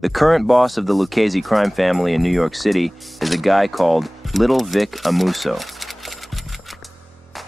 The current boss of the Lucchese crime family in New York City is a guy called Little Vic Amuso.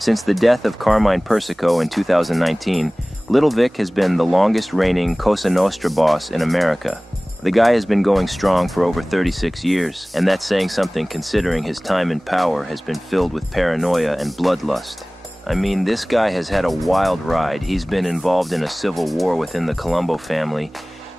Since the death of Carmine Persico in 2019, Little Vic has been the longest reigning Cosa Nostra boss in America. The guy has been going strong for over 36 years, and that's saying something considering his time in power has been filled with paranoia and bloodlust. I mean, this guy has had a wild ride. He's been involved in a civil war within the Colombo family,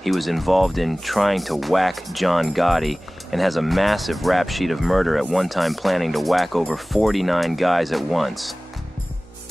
he was involved in trying to whack John Gotti and has a massive rap sheet of murder at one time planning to whack over 49 guys at once.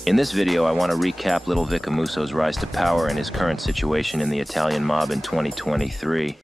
In this video, I want to recap Little Vic Amuso's rise to power and his current situation in the Italian mob in 2023.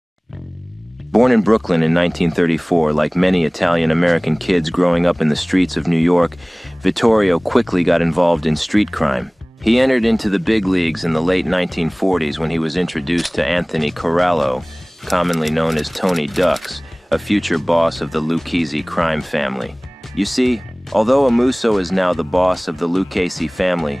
Born in Brooklyn in 1934, like many Italian American kids growing up in the streets of New York, Vittorio quickly got involved in street crime. He entered into the big leagues in the late 1940s when he was introduced to Anthony Corallo, commonly known as Tony Ducks, a future boss of the Lucchese crime family. You see, although Amuso is now the boss of the Lucchese family,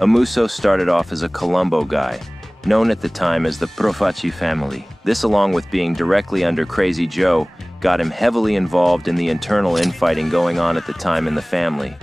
Amuso started off as a Colombo guy, known at the time as the Profaci family. This, along with being directly under Crazy Joe, got him heavily involved in the internal infighting going on at the time in the family.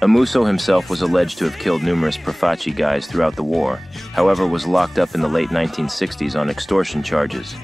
Amuso himself was alleged to have killed numerous Profaci guys throughout the war, however was locked up in the late 1960s on extortion charges.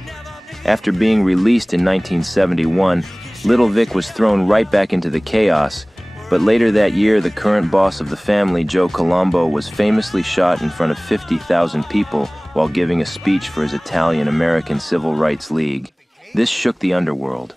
After being released in 1971, Little Vic was thrown right back into the chaos, but later that year the current boss of the family, Joe Colombo, was famously shot in front of 50,000 people while giving a speech for his Italian-American Civil Rights League. This shook the underworld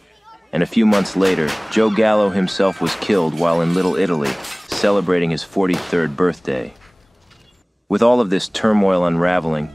and a few months later, Joe Gallo himself was killed while in Little Italy, celebrating his 43rd birthday. With all of this turmoil unraveling,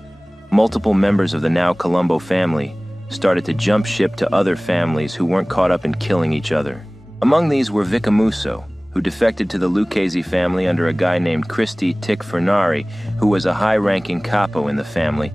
multiple members of the now Colombo family started to jump ship to other families who weren't caught up in killing each other. Among these were Vic Amuso, who defected to the Lucchese family under a guy named Christie Tick Furnari, who was a high-ranking capo in the family,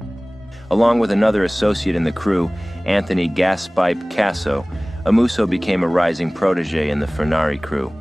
along with another associate in the crew, Anthony Gaspipe Casso, Amuso became a rising protege in the Furnari crew.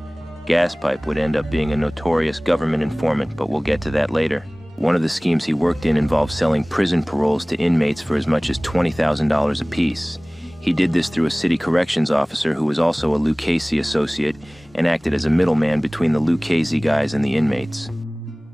Gaspipe would end up being a notorious government informant, but we'll get to that later. One of the schemes he worked in involved selling prison paroles to inmates for as much as $20,000 apiece. He did this through a city corrections officer who was also a Lucchese associate and acted as a middleman between the Lucchese guys and the inmates.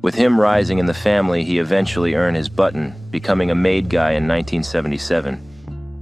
With him rising in the family, he eventually earned his button, becoming a made guy in 1977.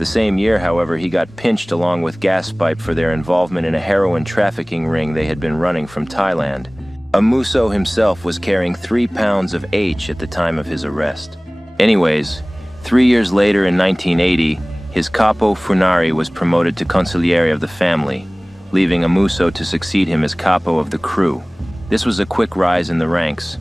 The same year, however, he got pinched along with Gaspipe for their involvement in a heroin trafficking ring they had been running from Thailand. Amuso himself was carrying three pounds of H at the time of his arrest. Anyways, three years later in 1980, his capo Furnari was promoted to consigliere of the family, leaving Amuso to succeed him as capo of the crew. This was a quick rise in the ranks,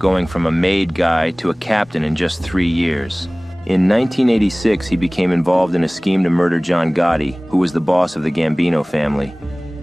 going from a made guy to a captain in just three years. In 1986, he became involved in a scheme to murder John Gotti, who was the boss of the Gambino family.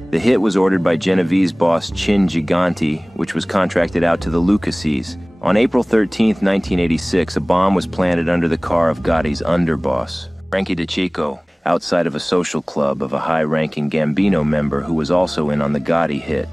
The hit was ordered by Genovese boss Chin Gigante, which was contracted out to the Luccheses. On April 13, 1986, a bomb was planted under the car of Gotti's underboss, Frankie DeCicco, outside of a social club of a high-ranking Gambino member who was also in on the Gotti hit.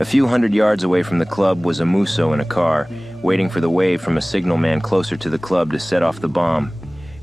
A few hundred yards away from the club was Amuso in a car, waiting for the wave from a signalman closer to the club to set off the bomb.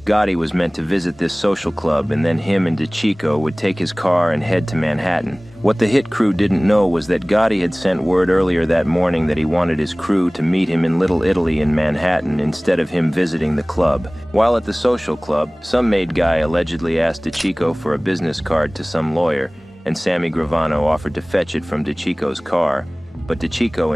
Gotti was meant to visit this social club, and then him and DeCicco would take his car and head to Manhattan. What the hit crew didn't know was that Gotti had sent word earlier that morning that he wanted his crew to meet him in Little Italy in Manhattan instead of him visiting the club. While at the social club, some made guy allegedly asked DeCicco for a business card to some lawyer, and Sammy Gravano offered to fetch it from DeCicco's car, but DeCicco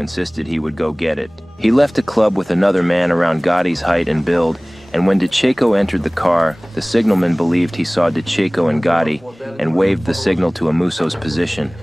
insisted he would go get it. He left the club with another man around Gotti's height and build, and when DeCicco entered the car, the signalman believed he saw DeCicco and Gotti and waved the signal to Amuso's position.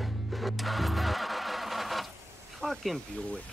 Fucking Buick.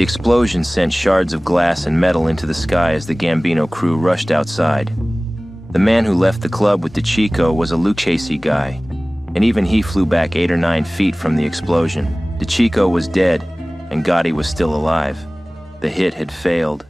The explosion sent shards of glass and metal into the sky as the Gambino crew rushed outside. The man who left the club with DeCicco was a Lucchese guy, and even he flew back eight or nine feet from the explosion. DeCicco was dead, and Gotti was still alive. The hit had failed.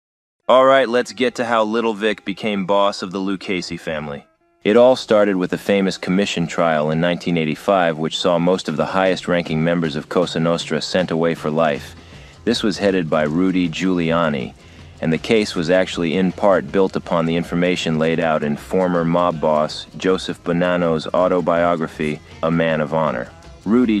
All right, let's get to how Little Vic became boss of the Lucchese family. It all started with the famous commission trial in 1985, which saw most of the highest ranking members of Cosa Nostra sent away for life. This was headed by Rudy Giuliani, and the case was actually in part built upon the information laid out in former mob boss Joseph Bonanno's autobiography, A Man of Honor. Rudy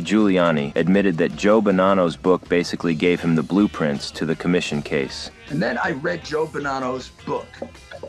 Giuliani admitted that Joe Bonanno's book basically gave him the blueprints to the commission case. And then I read Joe Bonanno's book,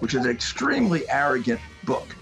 which is an extremely arrogant book.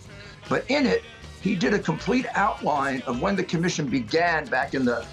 But in it, he did a complete outline of when the commission began back in the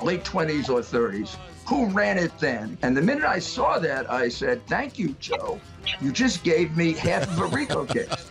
late 20s or 30s, who ran it then. And the minute I saw that, I said, Thank you, Joe. You just gave me half of a RICO case.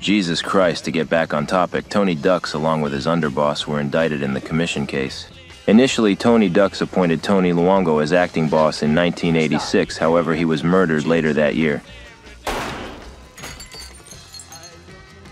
Jesus Christ, to get back on topic, Tony Ducks, along with his underboss, were indicted in the commission case. Initially, Tony Ducks appointed Tony Luongo as acting boss in 1986, however, he was murdered later that year.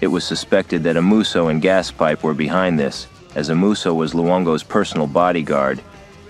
It was suspected that Amuso and Gaspipe were behind this, as Amuso was Luongo's personal bodyguard,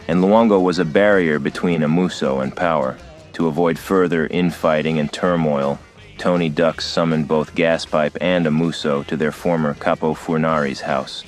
and Luongo was a barrier between Amuso and power. To avoid further infighting and turmoil, Tony Ducks summoned both Gaspipe and Amuso to their former Capo Furnari's house.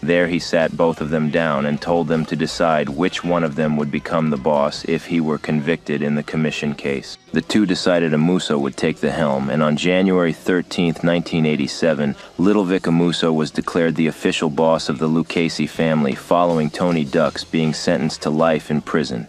There he sat both of them down and told them to decide which one of them would become the boss if he were convicted in the commission case. The two decided Amuso would take the helm, and on January 13, 1987, Little Vic Amuso was declared the official boss of the Lucchese family following Tony Ducks being sentenced to life in prison.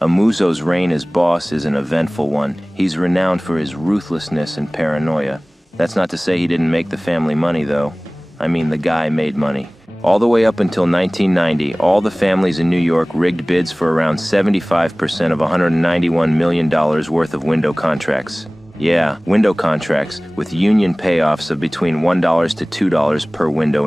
Amuso's reign as boss is an eventful one. He's renowned for his ruthlessness and paranoia. That's not to say he didn't make the family money, though. I mean, the guy made money. All the way up until 1990, all the families in New York rigged bids for around 75% of $191 million worth of window contracts. Yeah, window contracts with union payoffs of between $1 to $2 per window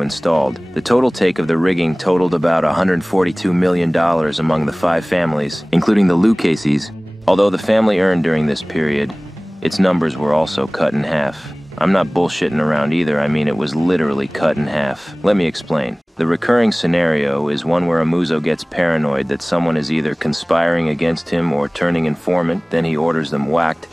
installed. The total take of the rigging totaled about $142 million among the five families, including the Lucchese's. Although the family earned during this period, its numbers were also cut in half. I'm not bullshitting around either, I mean it was literally cut in half. Let me explain. The recurring scenario is one where Amuso gets paranoid that someone is either conspiring against him or turning informant, then he orders them whacked,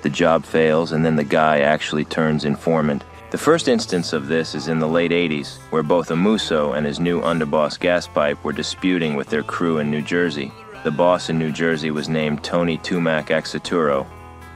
the job fails, and then the guy actually turns informant. The first instance of this is in the late 80s, where both Amuso and his new underboss Gaspipe were disputing with their crew in New Jersey. The boss in New Jersey was named Tony Tumac Accetturo,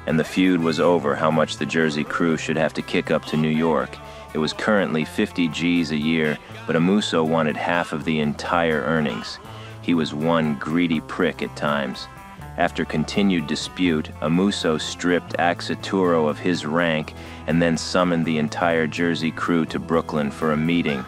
and the feud was over how much the Jersey crew should have to kick up to New York. It was currently 50 G's a year, but Amuso wanted half of the entire earnings. He was one greedy prick at times. After continued dispute, Amuso stripped Accetturo of his rank and then summoned the entire Jersey crew to Brooklyn for a meeting.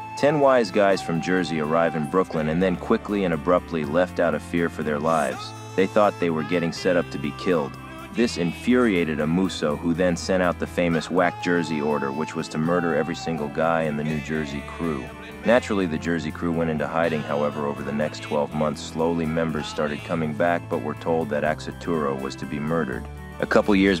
Ten wise guys from Jersey arrive in Brooklyn and then quickly and abruptly left out of fear for their lives. They thought they were getting set up to be killed. This infuriated Amuso, who then sent out the famous Whack Jersey order, which was to murder every single guy in the New Jersey crew. Naturally, the Jersey crew went into hiding, however, over the next 12 months. Slowly, members started coming back, but were told that Accetturo was to be murdered. A couple years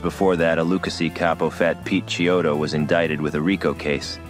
before that, a Lucchese capo Fat Pete Chiodo was indicted with a RICO case,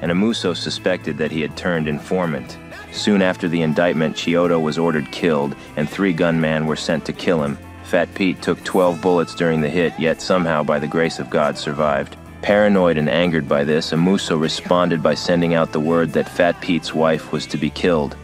and Amuso suspected that he had turned informant. Soon after the indictment, Chiodo was ordered killed, and three gunmen were sent to kill him. Fat Pete took 12 bullets during the hit, yet somehow, by the grace of God, survived. Paranoid and angered by this, Amuso responded by sending out the word that Fat Pete's wife was to be killed.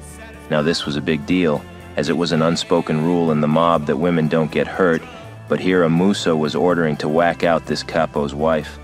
Now, this was a big deal, as it was an unspoken rule in the mob that women don't get hurt, but here Amuso was ordering to whack out this capo's wife.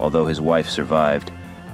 Although his wife survived,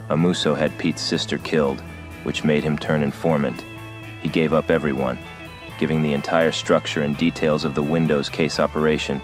Amuso had Pete's sister killed, which made him turn informant. He gave up everyone giving the entire structure and details of the Windows case operation,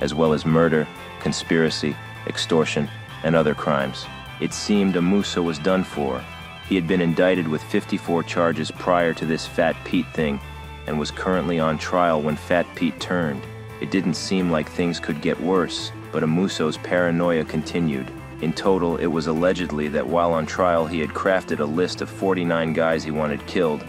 as well as murder, conspiracy, extortion, and other crimes. It seemed Amuso was done for. He had been indicted with 54 charges prior to this Fat Pete thing and was currently on trial when Fat Pete turned. It didn't seem like things could get worse, but Amuso's paranoia continued. In total, it was allegedly that while on trial he had crafted a list of 49 guys he wanted killed,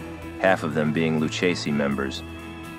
half of them being Lucchese members.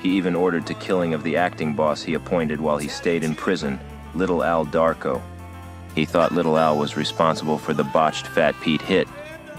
He even ordered the killing of the acting boss he appointed while he stayed in prison, Little Al D'Arco. He thought Little Al was responsible for the botched Fat Pete hit,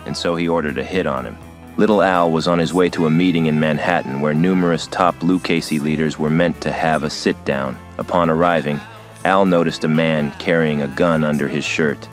and so he ordered a hit on him. Little Al was on his way to a meeting in Manhattan where numerous top Lucchese leaders were meant to have a sit down. Upon arriving, Al noticed a man carrying a gun under his shirt.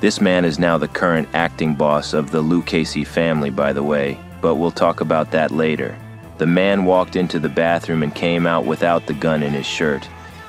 This man is now the current acting boss of the Lucchese family, by the way, but we'll talk about that later. The man walked into the bathroom and came out without the gun in his shirt.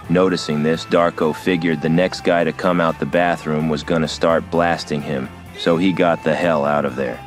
Noticing this, D'Arco figured the next guy to come out the bathroom was gonna start blasting him, so he got the hell out of there.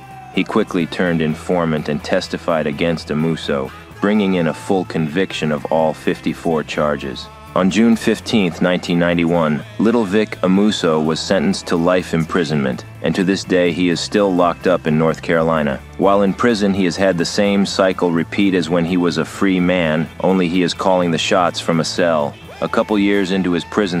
He quickly turned informant and testified against Amuso, bringing in a full conviction of all 54 charges. On June 15, 1991, Little Vic Amuso was sentenced to life imprisonment, and to this day he is still locked up in North Carolina. While in prison, he has had the same cycle repeat as when he was a free man, only he is calling the shots from a cell. A couple years into his prison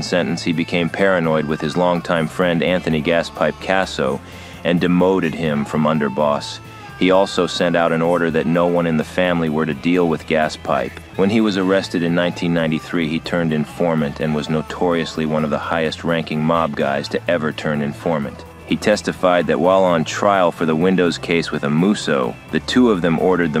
sentence, he became paranoid with his longtime friend Anthony Gaspipe Casso and demoted him from underboss. He also sent out an order that no one in the family were to deal with Gaspipe. When he was arrested in 1993, he turned informant and was notoriously one of the highest ranking mob guys to ever turn informant. He testified that while on trial for the Windows case with Amuso, the two of them ordered the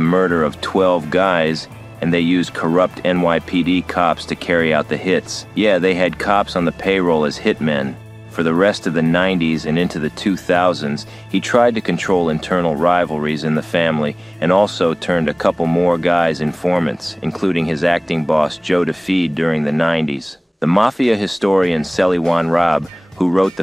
murder of 12 guys and they used corrupt NYPD cops to carry out the hits. Yeah, they had cops on the payroll as hitmen, for the rest of the 90s and into the 2000s, he tried to control internal rivalries in the family and also turned a couple more guys informants, including his acting boss Joe DeFede during the 90s. The mafia historian Selwyn Raab, who wrote the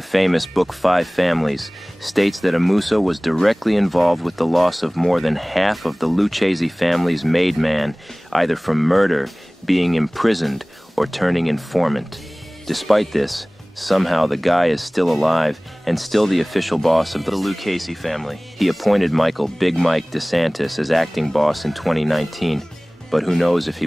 famous book Five Families, states that Amuso was directly involved with the loss of more than half of the Lucchese family's made man, either from murder, being imprisoned, or turning informant. Despite this, Somehow, the guy is still alive and still the official boss of the Lucchese family. He appointed Michael Big Mike DeSantis as acting boss in 2019, but who knows if he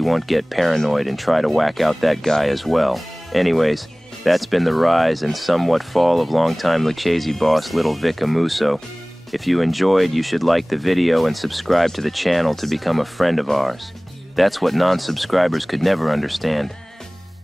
won't get paranoid and try to whack out that guy as well. Anyways, that's been the rise and somewhat fall of longtime Lucchese boss Little Vic Amuso. If you enjoyed, you should like the video and subscribe to the channel to become a friend of ours. That's what non-subscribers could never understand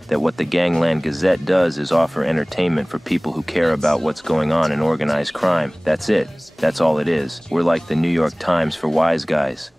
that what the Gangland Gazette does is offer entertainment for people who care about what's going on in organized crime. That's it. That's all it is. We're like the New York Times for wise guys.